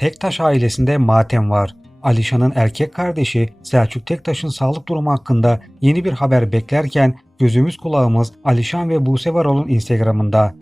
Tektaş ailesinde matem var. Alişan'ın erkek kardeşi Selçuk Tektaş'ın sağlık durumu hakkında yeni bir haber beklerken gözümüz kulağımız Alişan ve Buse Varol'un Instagram'ında.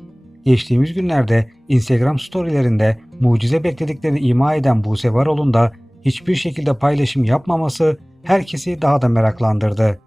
Geçtiğimiz günlerde Instagram storylerinde mucize beklediklerini ima eden Buse Varol'un da hiçbir şekilde paylaşım yapmaması herkesi daha da meraklandırdı.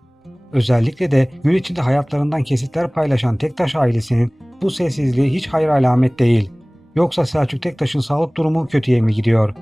Özellikle de gün içinde hayatlarından kesitler paylaşan Tektaş ailesinin bu sessizliği hiç hayır alamet değil. Yoksa Selçuk Tektaş'ın sağlık durumu kötüye mi gidiyor?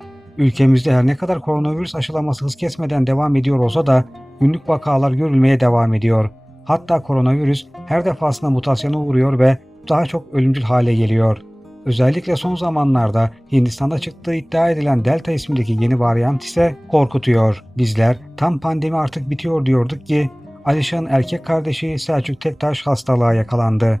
Ülkemizde her ne kadar koronavirüs aşılaması hız kesmeden devam ediyor olsa da günlük vakalar görülmeye devam ediyor. Hatta koronavirüs her defasında mutasyona uğruyor ve daha çok ölümcül hale geliyor. Özellikle son zamanlarda Hindistan'da çıktığı iddia edilen Delta ismindeki yeni varyant ise korkutuyor. Bizler tam pandemi artık bitiyor diyorduk ki Alişan'ın erkek kardeşi Selçuk Tektaş hastalığa yakalandı.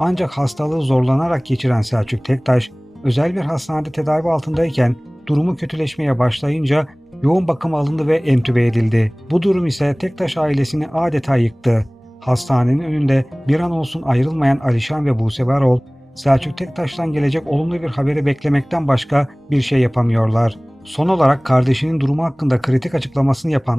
Ancak hastalığı zorlanarak geçiren Selçuk Tektaş özel bir hastanede tedavi altındayken durumu kötüleşmeye başlayınca yoğun bakıma alındı ve entübe edildi. Bu durum ise Tektaş ailesini adeta yıktı. Hastanenin önünde bir an olsun ayrılmayan Alişan ve Buse Varol, Selçuk Tektaş'tan gelecek olumlu bir haberi beklemekten başka bir şey yapamıyorlar. Son olarak kardeşinin durumu hakkında kritik açıklamasını yapan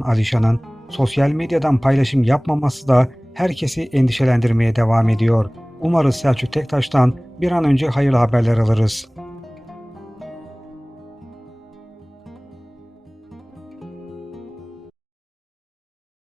Alişan'ın sosyal medyadan paylaşım yapmaması da herkesi endişelendirmeye devam ediyor. Umarız Selçuk Tektaş'tan bir an önce hayırlı haberler alırız.